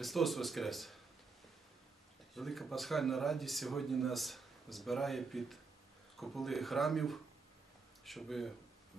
Христос Воскрес! Велика пасхальна радість сьогодні нас збирає під куполи храмів, щоб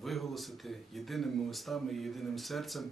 виголосити єдиними устами і єдиним серцем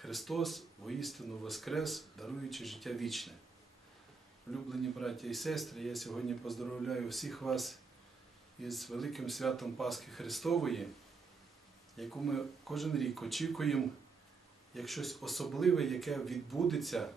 Христос воістину Воскрес, даруючи життя вічне. Улюблені браття і сестри, я сьогодні поздоровляю всіх вас із великим святом Пасхи Христової, яку ми кожен рік очікуємо як щось особливе, яке відбудеться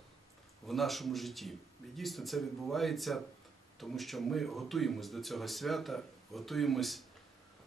в нашому житті. І дійсно це відбувається, тому що ми готуємось до цього свята, готуємось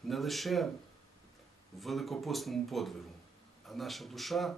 не лише в великопосному подвигу, а наша душа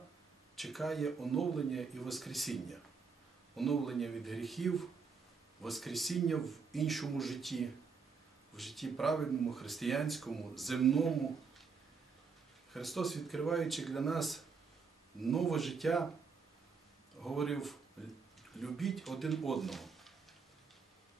чекає оновлення і Воскресіння, оновлення від гріхів, Воскресіння в іншому житті, в житті правильному, християнському, земному. Христос, відкриваючи для нас нове життя, говорив, любіть один одного.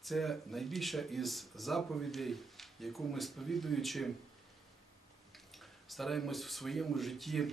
Це найбільша із заповідей, яку ми сповідуючи, стараємось в своєму житті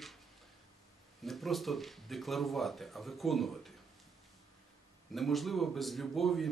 не просто декларувати, а виконувати. Неможливо без любові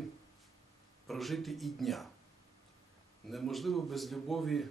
прожити і дня. Неможливо без любові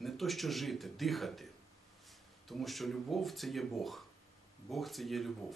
не то що жити, дихати. Тому що любов це є Бог. Бог це є любов.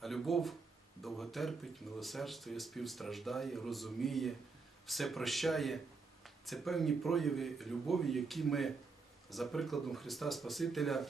А любов довготерпить, милосердствує, співстраждає, розуміє, все прощає. Це певні прояви любові, які ми, за прикладом Христа Спасителя,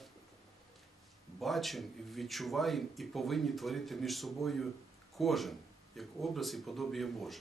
бачимо і відчуваємо і повинні творити між собою кожен, як образ і подобіє Боже.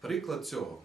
Приклад цього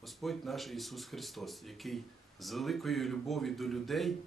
Господь наш Ісус Христос, який з великою любові до людей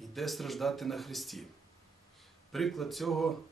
йде страждати на Христі. Приклад цього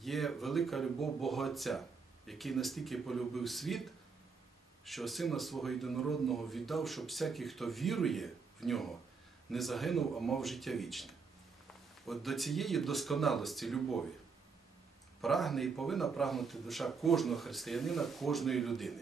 є велика любов Бога Отця, який настільки полюбив світ, що Сина свого єдинородного віддав, щоб всякий, хто вірує в нього, не загинув, а мав життя вічне. От до цієї досконалості любові прагне і повинна прагнути душа кожного християнина, кожної людини.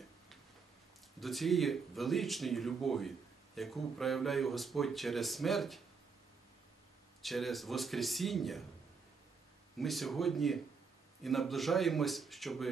До цієї величної любові, яку проявляє Господь через смерть, через Воскресіння, ми сьогодні і наближаємось, щоб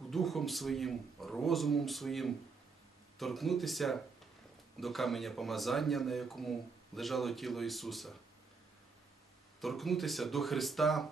духом своїм, розумом своїм торкнутися до каменя помазання, на якому лежало тіло Ісуса, торкнутися до Христа,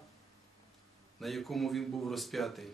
на якому Він був розп'ятий,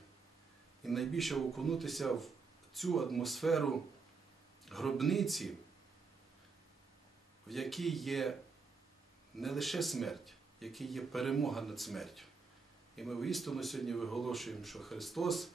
і найбільше окунутися в цю атмосферу гробниці, в якій є не лише смерть, в якій є перемога над смертю. І ми воістину сьогодні виголошуємо, що Христос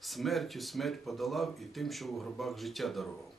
смертю смерть подолав і тим, що у гробах життя дарував.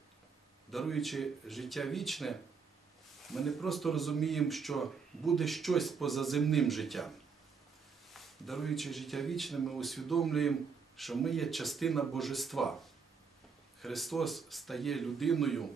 Даруючи життя вічне, ми не просто розуміємо, що буде щось позаземним життям. Даруючи життя вічне, ми усвідомлюємо, що ми є частина Божества. Христос стає людиною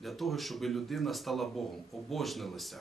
для того, щоб людина стала Богом, обожнилася.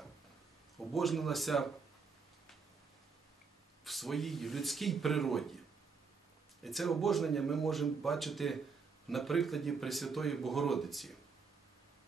Обожнилася в своїй людській природі. І це обожнення ми можемо бачити на прикладі Пресвятої Богородиці,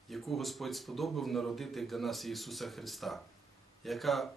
яку Господь сподобав народити для нас Ісуса Христа, яка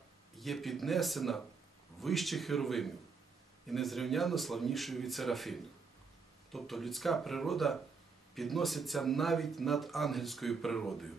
є піднесена вище херовимів і незрівняно славнішою від серафимів. Тобто людська природа підноситься навіть над ангельською природою,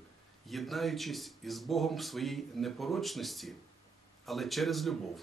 єднаючись із Богом в своїй непорочності, але через любов.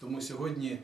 Тому сьогодні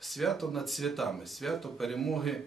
свято над святами, свято перемоги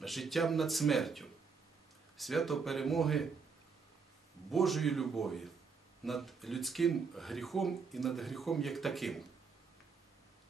життям над смертю, свято перемоги Божої любові над людським гріхом і над гріхом як таким.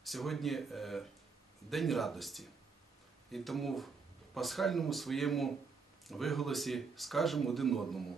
Сьогодні е, День радості. І тому в пасхальному своєму виголосі скажемо один одному: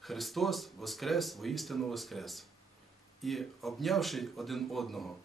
Христос Воскрес, воістину Воскрес. І обнявши один одного,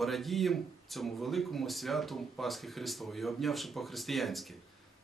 порадіємо цьому великому святу Пасхи Христової, обнявши по-християнськи,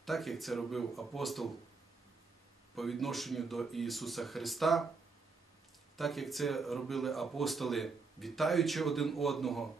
так як це робив апостол по відношенню до Ісуса Христа, так як це робили апостоли, вітаючи один одного,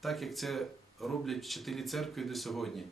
так як це роблять вчителі церкви до сьогодні,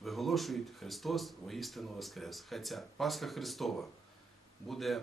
виголошують Христос воістину Воскрес. Хай ця Пасха Христова буде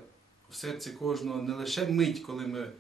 в серці кожного не лише мить, коли ми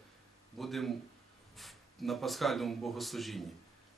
будемо на пасхальному богослужінні.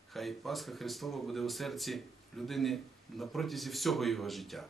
Хай Пасха Христова буде у серці людини на протязі всього його життя,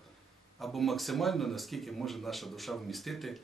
або максимально, наскільки може наша душа вмістити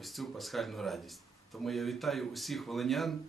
ось цю пасхальну радість. Тому я вітаю усіх волинян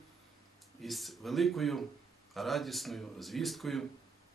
із великою радісною звісткою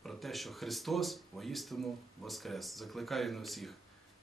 про те, що Христос воістину воскрес. Закликаю на всіх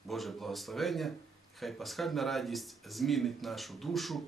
Боже благословення. Хай пасхальна радість змінить нашу душу,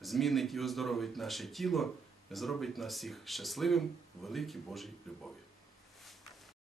змінить і оздоровить наше тіло, зробить нас всіх щасливим великій Божій любові.